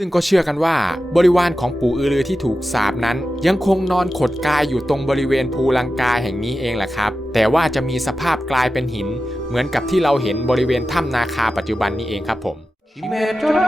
ซึ่งก็เชื่อกันว่าบริวารของปู่อือรือที่ถูกสาปนั้น ยังคงนอนขดกายอยู่ตรงบริเวณภูลังกาแห่งนี้เองแหละครับ แต่ว่าจะมีสภาพกลายเป็นหิน เหมือนกับที่เราเห็นบริเวณถ้ำนาคาปัจจุบันนี้เองครับผมชิเมโจโร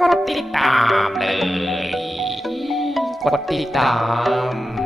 กดติดตามเลย กดติดตาม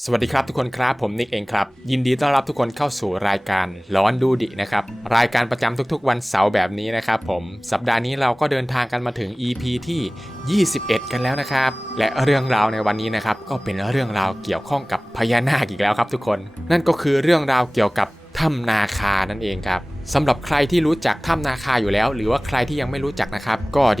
สวัสดีครับทุกคนครับผมนิกเองครับ ยินดีต้อนรับทุกคนเข้าสู่รายการร้อนดูดินะครับ รายการประจำทุกๆ วันเสาร์แบบนี้นะครับผมสัปดาห์นี้เราก็เดินทางกันมาถึง EP ที่ 21 กันแล้วนะครับ และเรื่องราวในวันนี้นะครับก็เป็นเรื่องราวเกี่ยวข้องกับพญานาคอีกแล้วครับทุกคน นั่นก็คือเรื่องราวเกี่ยวกับถ้ำนาคานั่นเองครับ สำหรับใครที่รู้จักถ้ำนาคาอยู่แล้ว หรือว่าใครที่ยังไม่รู้จักนะครับ ก็เ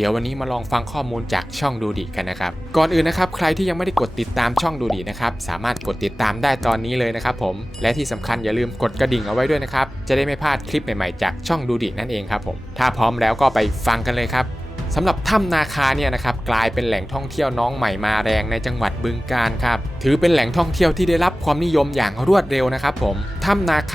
ดี๋ยววันนี้มาลองฟังข้อมูลจากช่องดูดิกันนะครับ ก่อนอื่นนะครับ ใครที่ยังไม่ได้กดติดตามช่องดูดินะครับ สามารถกดติดตามได้ตอนนี้เลยนะครับผม และที่สำคัญอย่าลืมกดกระดิ่งเอาไว้ด้วยนะครับ จะได้ไม่พลาดคลิปใหม่ๆจากช่องดูดินั่นเองครับผม ถ้าพร้อมแล้วก็ไปฟังกันเลยครับ สำหรับถ้ำนาคาเนี่ยนะครับกลายเป็นแหล่งท่องเที่ยวน้องใหม่มาแรงในจังหวัดบึงกาฬครับถือเป็นแหล่งท่องเที่ยวที่ได้รับความนิยมอย่างรวดเร็วนะครับผมถ้ำนาค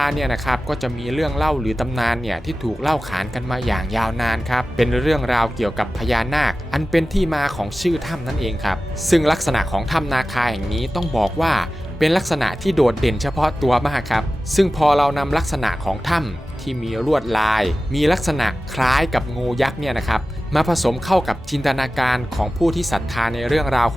าเนี่ยนะครับก็จะมีเรื่องเล่าหรือตำนานเนี่ยที่ถูกเล่าขานกันมาอย่างยาวนานครับเป็นเรื่องราวเกี่ยวกับพญานาค อันเป็นที่มาของชื่อถ้ำนั่นเองครับซึ่งลักษณะของถ้ำนาคาแห่งนี้ต้องบอกว่าเป็นลักษณะที่โดดเด่นเฉพาะตัวมากครับ ซึ่งพอเรานำลักษณะของถ้ำ ที่มีลวดลาย มีลักษณะคล้ายกับงูยักษ์เนี่ยนะครับมาผสมเข้ากับจินตนาการของผู้ที่ศรัทธาในเรื่องราวข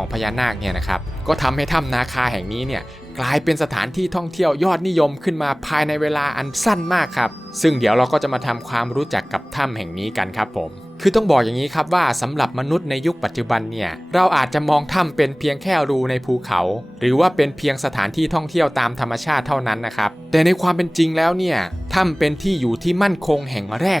องพญานาคเนี่ยนะครับก็ทำให้ถ้ำนาคาแห่งนี้เนี่ยกลายเป็นสถานที่ท่องเที่ยวยอดนิยมขึ้นมาภายในเวลาอันสั้นมากครับ ซึ่งเดี๋ยวเราก็จะมาทำความรู้จักกับถ้ำแห่งนี้กันครับผม คือต้องบอกอย่างนี้ครับว่าสำหรับมนุษย์ในยุคปัจจุบันเนี่ยเราอาจจะมองถ้ำเป็นเพียงแค่รูในภูเขา หรือว่าเป็นเพียงสถานที่ท่องเที่ยวตามธรรมชาติเท่านั้นนะครับแต่ในความเป็นจริงแล้วเนี่ยถ้ำเป็นที่อยู่ที่มั่นคงแห่งแรก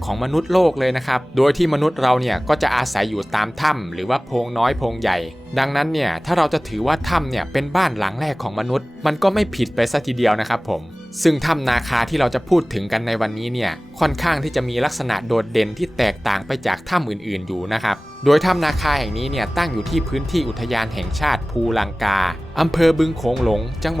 ของมนุษย์โลกเลยนะครับโดยที่มนุษย์เราเนี่ยก็จะอาศัยอยู่ตามถ้ำหรือว่าโพรงน้อยโพรงใหญ่ ดังนั้นเนี่ยถ้าเราจะถือว่าถ้ำเนี่ยเป็นบ้านหลังแรกของมนุษย์ มันก็ไม่ผิดไปซะทีเดียวนะครับผม ซึ่งถ้ำนาคาที่เราจะพูดถึงกันในวันนี้เนี่ยค่อนข้างที่จะมีลักษณะโดดเด่นที่แตกต่างไปจากถ้ำอื่นๆอยู่นะครับ โดยถ้ำนาคาแห่งนี้เนี่ยตั้งอยู่ที่พื้นที่อุทยานแห่งชาติ ภูลังกาอำเภอบึงโขงหลง จังห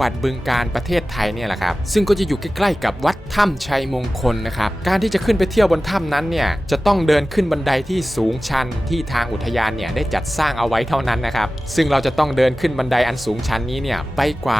วัดบึงกาฬประเทศไทยเนี่ยแหละครับซึ่งก็จะอยู่ใกล้ๆกับวัดถ้ำชัยมงคลนะครับการที่จะขึ้นไปเที่ยวบนถ้ำนั้นเนี่ยจะต้องเดินขึ้นบันไดที่สูงชันที่ทางอุทยานเนี่ยได้จัดสร้างเอาไว้เท่านั้นนะครับซึ่งเราจะต้องเดินขึ้นบันไดอันสูงชันนี้เนี่ยไปกว่า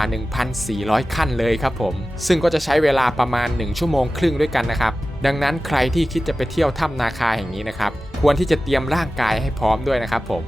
1,400 ขั้นเลยครับผม ซึ่งก็จะใช้เวลาประมาณ 1 ชั่วโมงครึ่งด้วยกันนะครับดังนั้นใครที่คิดจะไปเที่ยวถ้ำนาคาแห่งนี้นะครับควรที่จะเตรียมร่างกายให้พร้อมด้วยนะครับผม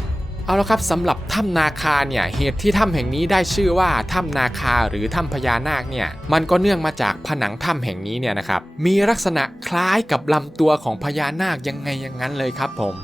เอาละครับสำหรับถ้ำนาคาเนี่ยเหตุที่ถ้ำแห่งนี้ได้ชื่อว่าถ้ำนาคาหรือถ้ำพญานาคเนี่ยมันก็เนื่องมาจากผนังถ้ำแห่งนี้เนี่ยนะครับมีลักษณะคล้ายกับลำตัวของพญานาคยังไงอย่างนั้นเลยครับผม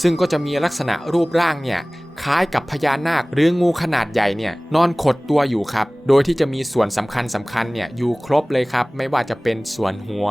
ซึ่งก็จะมีลักษณะรูปร่างเนี่ย คล้ายกับพญานาคหรืองูขนาดใหญ่เนี่ยนอนขดตัวอยู่ครับ โดยที่จะมีส่วนสำคัญสำคัญเนี่ยอยู่ครบเลยครับ ไม่ว่าจะเป็นส่วนหัว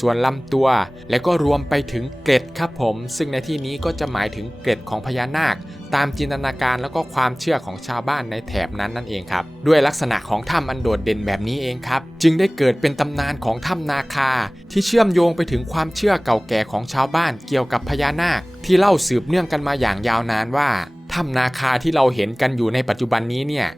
ส่วนลำตัว และก็รวมไปถึงเกล็ดครับผม ซึ่งในที่นี้ก็จะหมายถึงเกล็ดของพญานาค ตามจินตนาการแล้วก็ความเชื่อของชาวบ้านในแถบนั้นนั่นเองครับ ด้วยลักษณะของถ้ำอันโดดเด่นแบบนี้เองครับ จึงได้เกิดเป็นตำนานของถ้ำนาคา ที่เชื่อมโยงไปถึงความเชื่อเก่าแก่ของชาวบ้านเกี่ยวกับพญานาค ที่เล่าสืบเนื่องกันมาอย่างยาวนานว่า ถ้ำนาคาที่เราเห็นกันอยู่ในปัจจุบันนี้เนี่ย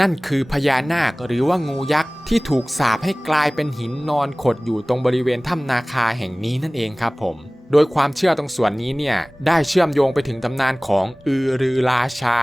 นั่นคือพญานาคหรือว่างูยักษ์ที่ถูกสาปให้กลายเป็นหินนอนขดอยู่ตรงบริเวณถ้ำนาคาแห่งนี้นั่นเองครับผม โดยความเชื่อตรงส่วนนี้เนี่ย ได้เชื่อมโยงไปถึงตำนานของอือรือราชา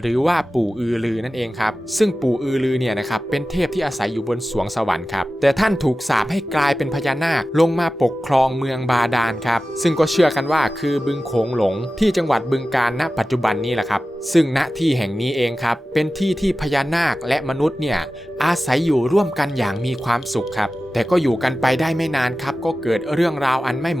หรือว่าปู่อือลือนั่นเองครับ ซึ่งปู่อือลือเนี่ยนะครับเป็นเทพที่อาศัยอยู่บนสวงสวรรค์ครับแต่ท่านถูกสาปให้กลายเป็นพญานาคลงมาปกครองเมืองบาดาลครับซึ่งก็เชื่อกันว่าคือบึงโขงหลงที่จังหวัดบึงกาฬณปัจจุบันนี้แหละครับ ซึ่งณที่แห่งนี้เองครับเป็นที่ที่พญานาคและมนุษย์เนี่ยอาศัยอยู่ร่วมกันอย่างมีความสุขครับ แต่ก็อยู่กันไปได้ไม่นานครับ ก็เกิดเรื่องราวอันไม่เ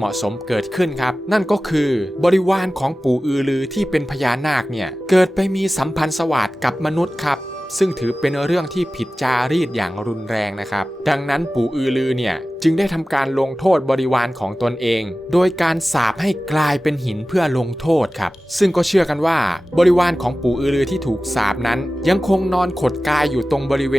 หมาะสมเกิดขึ้นครับ นั่นก็คือบริวารของปู่อือลือที่เป็นพญานาคเนี่ย เกิดไปมีสัมพันธ์สวัสดกับมนุษย์ครับซึ่งถือเป็นเรื่องที่ผิดจารีตอย่างรุนแรงนะครับ ดังนั้นปู่อือลือเนี่ยจึงได้ทำการลงโทษบริวารของตนเอง โดยการสาปให้กลายเป็นหินเพื่อลงโทษครับ ซึ่งก็เชื่อกันว่า บริวารของปู่อือลือที่ถูกสาปนั้น ยังคงนอนขดกายอยู่ตรงบริเว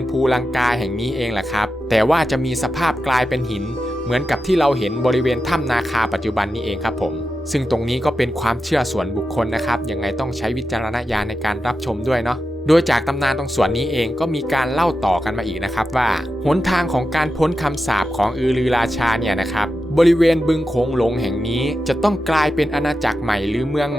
ณภูลังกาแห่งนี้เองแหละครับ แต่ว่าจะมีสภาพกลายเป็นหิน เหมือนกับที่เราเห็นบริเวณถ้ำนาคาปัจจุบันนี้เองครับผม ซึ่งตรงนี้ก็เป็นความเชื่อส่วนบุคคลนะครับยังไงต้องใช้วิจารณญาณในการรับชมด้วยเนาะโดยจากตำนานตรงส่วนนี้เองก็มีการเล่าต่อกันมาอีกนะครับว่าหนทางของการพ้นคำสาปของอือลือราชาเนี่ยนะครับ บริเวณบึงโขงหลงแห่งนี้จะต้องกลายเป็นอาณาจักรใหม่หรือเมืองใ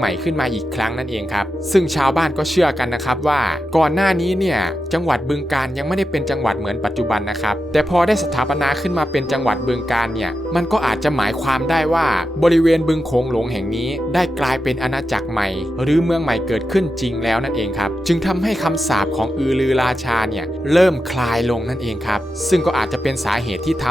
หม่ขึ้นมาอีกครั้งนั่นเองครับ ซึ่งชาวบ้านก็เชื่อกันนะครับว่า ก่อนหน้านี้เนี่ยจังหวัดบึงการยังไม่ได้เป็นจังหวัดเหมือนปัจจุบันนะครับ แต่พอได้สถาปนาขึ้นมาเป็นจังหวัดบึงการเนี่ยมันก็อาจจะหมายความได้ว่า บริเวณบึงโขงหลงแห่งนี้ ได้กลายเป็นอาณาจักรใหม่ หรือเมืองใหม่เกิดขึ้นจริงแล้วนั่นเองครับจึงทำให้คำสาปของอือลือราชาเนี่ยเริ่มคลายลงนั่นเองครับซึ่งก็อาจจะเป็นสาเหตุที่ท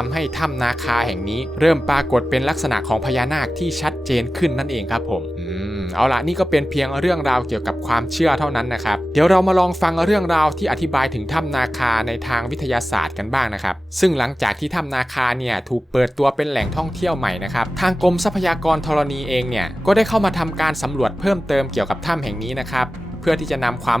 ำให้ถ้ำนาคาแห่งนี้ เริ่มปราากฏเป็นลักษณะของพญานาคที่ชัดเจนขึ้นนั่นเองครับผมอืมเอาละนี่ก็เป็นเพียงเรื่องราวเกี่ยวกับความเชื่อเท่านั้นนะครับ เดี๋ยวเรามาลองฟังเรื่องราวที่อธิบายถึงถ้ำนาคาในทางวิทยาศาสตร์กันบ้างนะครับ ซึ่งหลังจากที่ถ้ำนาคาเนี่ยถูกเปิดตัวเป็นแหล่งท่องเที่ยวใหม่นะครับ ทางกรมทรัพยากรธรณีเองเนี่ยก็ได้เข้ามาทำการสำรวจเพิ่มเติมเกี่ยวกับถ้ำแห่งนี้นะครับ เพื่อที่จะนำความ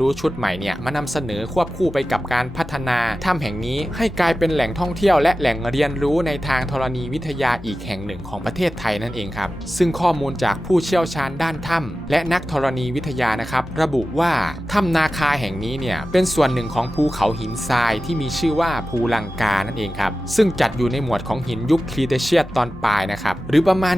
รู้ชุดใหม่เนี่ยมานำเสนอควบคู่ไปกับการพัฒนาถ้ำแห่งนี้ให้กลายเป็นแหล่งท่องเที่ยวและแหล่งเรียนรู้ในทางธรณีวิทยาอีกแห่งหนึ่งของประเทศไทยนั่นเองครับซึ่งข้อมูลจากผู้เชี่ยวชาญด้านถ้ำและนักธรณีวิทยานะครับ ระบุว่าถ้ำนาคาแห่งนี้เนี่ยเป็นส่วนหนึ่งของภูเขาหินทรายที่มีชื่อว่าภูลังกานั่นเองครับซึ่งจัดอยู่ในหมวดของหินยุคครีเทเชียสตอนปลายนะครับหรือประมาณ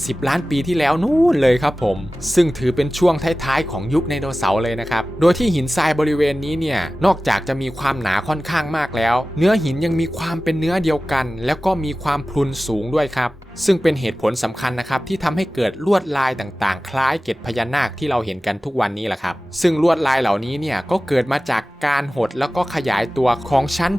70 ล้านปีที่แล้วนู่นเลยครับผม ซึ่งถือเป็นช่วงท้ายๆของยุคไดโนเสาร์เลยนะครับ โดยที่หินทรายบริเวณนี้เนี่ย นอกจากจะมีความหนาค่อนข้างมากแล้ว เนื้อหินยังมีความเป็นเนื้อเดียวกัน แล้วก็มีความพรุนสูงด้วยครับ ซึ่งเป็นเหตุผลสำคัญนะครับที่ทำให้เกิดลวดลายต่างๆ คล้ายเกล็ดพญานาคที่เราเห็นกันทุกวันนี้แหละครับ ซึ่งลวดลายเหล่านี้เนี่ยก็เกิดมาจากการหดแล้วก็ขยายตัวของชั้น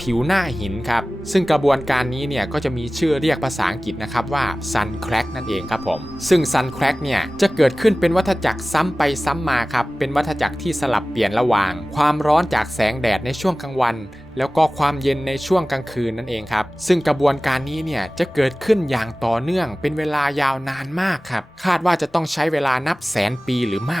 ผิวหน้าหินครับ ซึ่งกระบวนการนี้เนี่ยก็จะมีชื่อเรียกภาษาอังกฤษนะครับว่า sun crack นั่นเองครับผม ซึ่ง sun crack เนี่ยจะเกิดขึ้นเป็นวัฏจักรซ้ำไปซ้ำมาครับ เป็นวัฏจักรที่สลับเปลี่ยนระหว่าง ความร้อนจากแสงแดดในช่วงกลางวันแล้วก็ความเย็นในช่วงกลางคืนนั่นเองครับ ซึ่งกระบวนการนี้เนี่ยจะเกิดขึ้นอย่างต่อเนื่องเป็นเวลายาวนานมากครับ คาดว่าจะต้องใช้เวลานับแสนปีหรือมา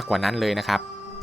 กกว่านั้นเลยนะครับ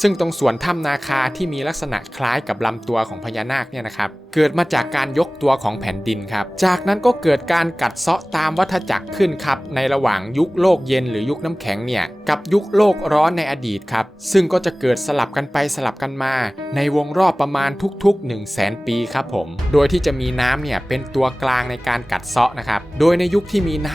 ซึ่งตรงส่วนถ้ำนาคาที่มีลักษณะคล้ายกับลำตัวของพญานาคเนี่ยนะครับเกิดมาจากการยกตัวของแผ่นดินครับ จากนั้นก็เกิดการกัดเซาะตามวัฏจักรขึ้นครับ ในระหว่างยุคโลกเย็นหรือยุคน้ำแข็งเนี่ยกับยุคโลกร้อนในอดีตครับ ซึ่งก็จะเกิดสลับกันไปสลับกันมา ในวงรอบประมาณทุกๆ 1 0 0 0 0แสนปีครับผม โดยที่จะมีน้ำเนี่ยเป็นตัวกลางในการกัดเซาะนะครับ โดยในยุคที่มีน้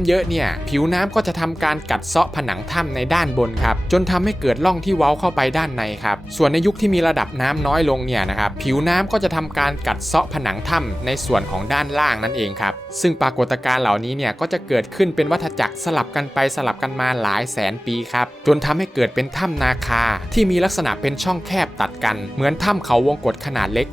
ำเยอะเนี่ยผิวน้ำก็จะทำการกัดเซาะผนังถ้ำในด้านบนครับ จนทำให้เกิดร่องที่เว้าเข้าไปด้านในครับ ส่วนในยุคที่มีระดับน้ำน้อยลงเนี่ยนะครับผิวน้ำก็จะทำการกัดเซาะผนังถ้ำในส่วนของด้านล่างนั่นเองครับ ซึ่งปรากฏการณ์เหล่านี้เนี่ยก็จะเกิดขึ้นเป็นวัฏจักรสลับกันไปสลับกันมาหลายแสนปีครับจนทำให้เกิดเป็นถ้ำนาคาที่มีลักษณะเป็นช่องแคบตัดกัน เหมือนถ้ำเขาวงกฏขนาดเล็ก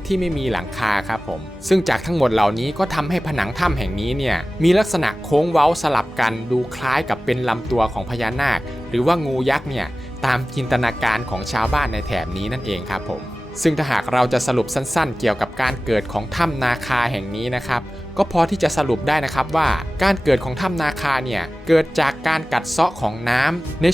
ที่ไม่มีหลังคาครับผมซึ่งจากทั้งหมดเหล่านี้ก็ทำให้ผนังถ้ำแห่งนี้เนี่ยมีลักษณะโค้งเว้าสลับกันดูคล้ายกับเป็นลำตัวของพญานาค หรือว่างูยักษ์เนี่ยตามจินตนาการของชาวบ้านในแถบนี้นั่นเองครับผมซึ่งถ้าหากเราจะสรุปสั้นๆ เกี่ยวกับการเกิดของถ้ำนาคาแห่งนี้นะครับ ก็พอที่จะสรุปได้นะครับว่าการเกิดของถ้ำนาคาเนี่ยเกิดจากการกัดเซาะของน้ำใน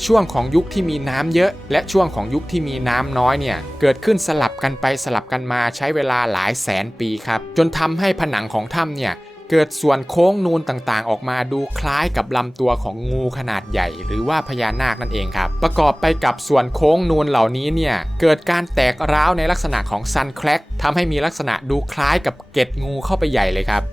ช่วงของยุคที่มีน้ำเยอะ และช่วงของยุคที่มีน้ำน้อยเนี่ยเกิดขึ้นสลับกันไปสลับกันมาใช้เวลาหลายแสนปีครับ จนทำให้ผนังของถ้ำเนี่ย เกิดส่วนโค้งนูนต่างๆ ออกมาดูคล้ายกับลำตัวของงูขนาดใหญ่ หรือว่าพญานาคนั่นเองครับประกอบไปกับส่วนโค้งนูนเหล่านี้เนี่ยเกิดการแตกร้าวในลักษณะของซันแครกทำให้มีลักษณะดูคล้ายกับเกล็ดงูเข้าไปใหญ่เลยครับ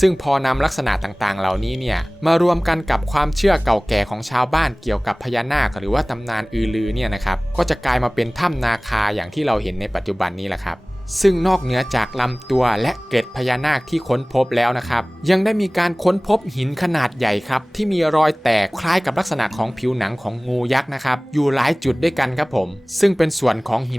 ซึ่งพอนำลักษณะต่างๆ เหล่านี้เนี่ยมารวมกันกับความเชื่อเก่าแก่ของชาวบ้านเกี่ยวกับพญานาค หรือว่าตำนานอือลือเนี่ยนะครับก็จะกลายมาเป็นถ้ำนาคาอย่างที่เราเห็นในปัจจุบันนี้แหละครับ ซึ่งนอกเหนือจากลำตัวและเกล็ดพญานาคที่ค้นพบแล้วนะครับ ยังได้มีการค้นพบหินขนาดใหญ่ครับ ที่มีรอยแตกคล้ายกับลักษณะของผิวหนังของงูยักษ์นะครับ อยู่หลายจุดด้วยกันครับผม ซึ่งเป็นส่วนของหิ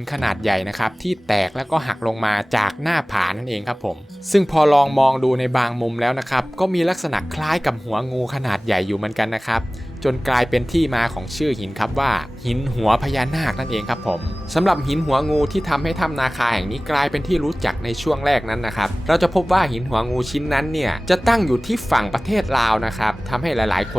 นขนาดใหญ่นะครับ ที่แตกแล้วก็หักลงมาจากหน้าผานั่นเองครับผม ซึ่งพอลองมองดูในบางมุมแล้วนะครับ ก็มีลักษณะคล้ายกับหัวงูขนาดใหญ่อยู่เหมือนกันนะครับจนกลายเป็นที่มาของชื่อหินครับว่า หินหัวพญานาคนั่นเองครับผมสำหรับหินหัวงูที่ทำให้ถ้ำนาคาแห่งนี้กลายายเป็นที่รู้จักในช่วงแรกนั้นนะครับ เราจะพบว่าหินหัวงูชิ้นนั้นเนี่ยจะตั้งอยู่ที่ฝั่งประเทศลาวนะครับทำให้หลายๆ ค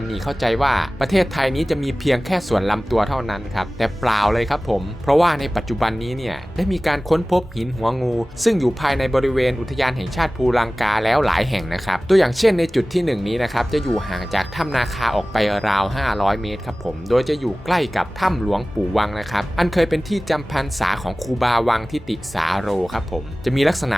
นนี่เข้าใจว่าประเทศไทยนี้จะมีเพียงแค่ส่วนลำตัวเท่านั้นครับแต่เปล่าเลยครับผม เพราะว่าในปัจจุบันนี้เนี่ยได้มีการค้นพบหินหัวงู ซึ่งอยู่ภายในบริเวณอุทยานแห่งชาติภูลังกาแล้วหลายแห่งนะครับตัวอย่างเช่นในจุดที่หนึ่งนี้นะครับจะอยู่ห่างจากถ้ำนาคาออกไปราว 500 เมตรครับผมโดยจะอยู่ใกล้กับถ้ำหลวงปู่วังนะครับอันเคยเป็นที่จำพรรษาของครูบาวังทิติสาโรครับผม จะมีลักษณะ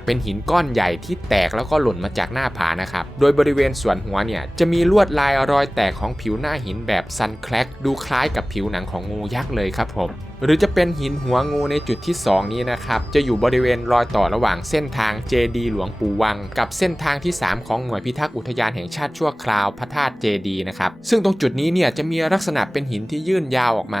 เป็นหินก้อนใหญ่ที่แตกแล้วก็หล่นมาจากหน้าผานะครับ โดยบริเวณส่วนหัวเนี่ยจะมีลวดลายรอยแตกของผิวหน้าหินแบบซันแคลกดูคล้ายกับผิวหนังของงูยักษ์เลยครับผมหรือจะเป็นหินหัวงูในจุดที่ 2 นี้นะครับ จะอยู่บริเวณรอยต่อระหว่างเส้นทางเจดีหลวงปู่วัง กับเส้นทางที่ 3 ของหน่วยพิทักษ์อุทยานแห่งชาติชั่วคราวพระธาตุเจดีนะครับ ซึ่งตรงจุดนี้เนี่ยจะมีลักษณะเป็นหินที่ยื่นยาวออกมา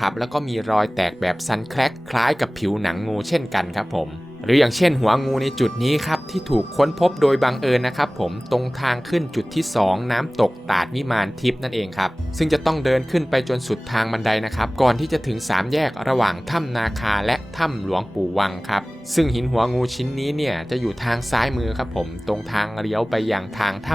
ครับ แล้วก็มีรอยแตกแบบซันแคลกคล้ายกับผิวหนังงูเช่นกันครับผม หรืออย่างเช่นหัวงูในจุดนี้ครับที่ถูกค้นพบโดยบังเอิญนะครับผมตรงทางขึ้นจุดที่ 2 น้ำตกตาดวิมานทิพย์นั่นเองครับซึ่งจะต้องเดินขึ้นไปจนสุดทางบันไดนะครับก่อนที่จะถึง 3 แยกระหว่างถ้ำนาคาและถ้ำหลวงปู่วังครับซึ่งหินหัวงูชิ้นนี้เนี่ยจะอยู่ทางซ้ายมือครับผมตรงทางเลี้ยวไปยังทางถ้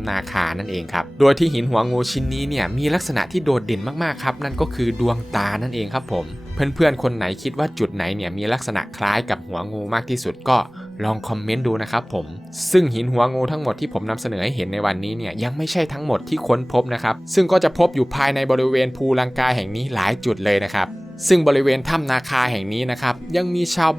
ำนาคานั่นเองครับโดยที่หินหัวงูชิ้นนี้เนี่ยมีลักษณะที่โดดเด่นมากๆครับนั่นก็คือดวงตานั่นเองครับผม เพื่อนๆ คนไหนคิดว่าจุดไหนเนี่ยมีลักษณะคล้ายกับหัวงูมากที่สุดก็ลองคอมเมนต์ดูนะครับผม ซึ่งหินหัวงูทั้งหมดที่ผมนำเสนอให้เห็นในวันนี้เนี่ยยังไม่ใช่ทั้งหมดที่ค้นพบนะครับ ซึ่งก็จะพบอยู่ภายในบริเวณภูลังกาแห่งนี้หลายจุดเลยนะครับซึ่งบริเวณถ้ำนาคาแห่งนี้นะครับ ยังมีชาว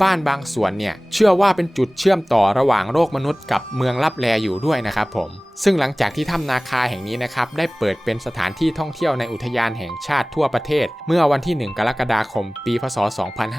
บ้านบางส่วนเนี่ย เชื่อว่าเป็นจุดเชื่อมต่อระหว่างโลกมนุษย์กับเมืองลับแลอยู่ด้วยนะครับผม ซึ่งหลังจากที่ถ้ำนาคาแห่งนี้นะครับได้เปิดเป็นสถานที่ท่องเที่ยวในอุทยานแห่งชาติทั่วประเทศ เมื่อวันที่ 1 กรกฎาคม ปีพศ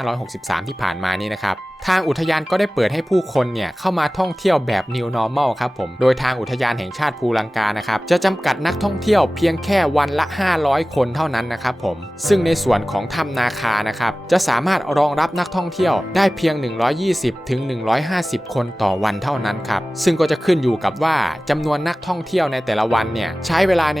2563 ที่ผ่านมานี้นะครับทางอุทยานก็ได้เปิดให้ผู้คนเนี่ยเข้ามาท่องเที่ยวแบบ New Normal ครับผม โดยทางอุทยานแห่งชาติภูลังกานะครับจะจำกัดนักท่องเที่ยวเพียงแค่วันละ 500 คนเท่านั้นนะครับผม ซึ่งในส่วนของถ้ำนาคานะครับจะสามารถรองรับนักท่องเที่ยวได้เพียง 120ถึง150 คนต่อวันเท่านั้นครับ ซึ่งก็จะขึ้นอยู่กับว่าจำนวนนักท่องเที่ยวในแต่ละวันเนี่ยใช้เวลาใน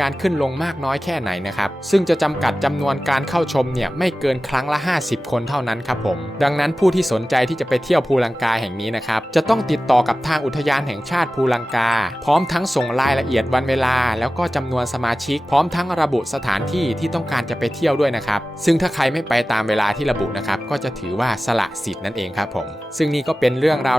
การขึ้นลงมากน้อยแค่ไหนนะครับซึ่งจะจำกัดจำนวนการเข้าชมเนี่ยไม่เกินครั้งละ 50 คนเท่านั้นครับผม ดังนั้นผู้ที่สนใจที่จะไปเที่ยวภูลังกาแห่งนี้นะครับจะต้องติดต่อกับทางอุทยานแห่งชาติภูลังกา พร้อมทั้งส่งรายละเอียดวันเวลา แล้วก็จำนวนสมาชิก พร้อมทั้งระบุสถานที่ที่ต้องการจะไปเที่ยวด้วยนะครับซึ่งถ้าใครไม่ไปตามเวลาที่ระบุนะครับก็จะถือว่าสละสิทธิ์นั่นเองครับผม ซึ่งนี่ก็เป็นเรื่องราว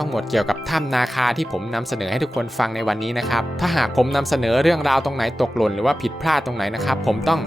ทั้งหมดเกี่ยวกับถ้ำนาคาที่ผมนำเสนอให้ทุกคนฟังในวันนี้นะครับถ้าหากผมนำเสนอเรื่องราวตรงไหนตกหล่นหรือว่าผิดพลาดตรงไหนนะครับ ผมต้อง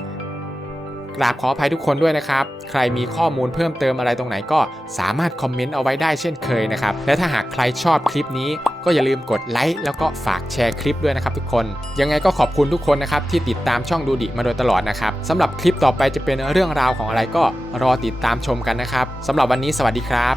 กราบขออภัยทุกคนด้วยนะครับ ใครมีข้อมูลเพิ่มเติมอะไรตรงไหนก็สามารถคอมเมนต์เอาไว้ได้เช่นเคยนะครับ และถ้าหากใครชอบคลิปนี้ ก็อย่าลืมกดไลค์แล้วก็ฝากแชร์คลิปด้วยนะครับทุกคน ยังไงก็ขอบคุณทุกคนนะครับที่ติดตามช่องดูดิมาโดยตลอดนะครับสำหรับคลิปต่อไปจะเป็นเรื่องราวของอะไรก็รอติดตามชมกันนะครับสำหรับวันนี้สวัสดีครับ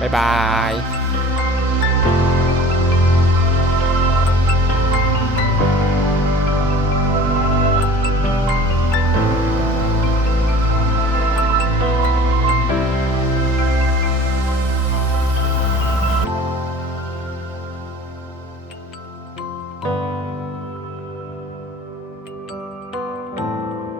บ๊ายบาย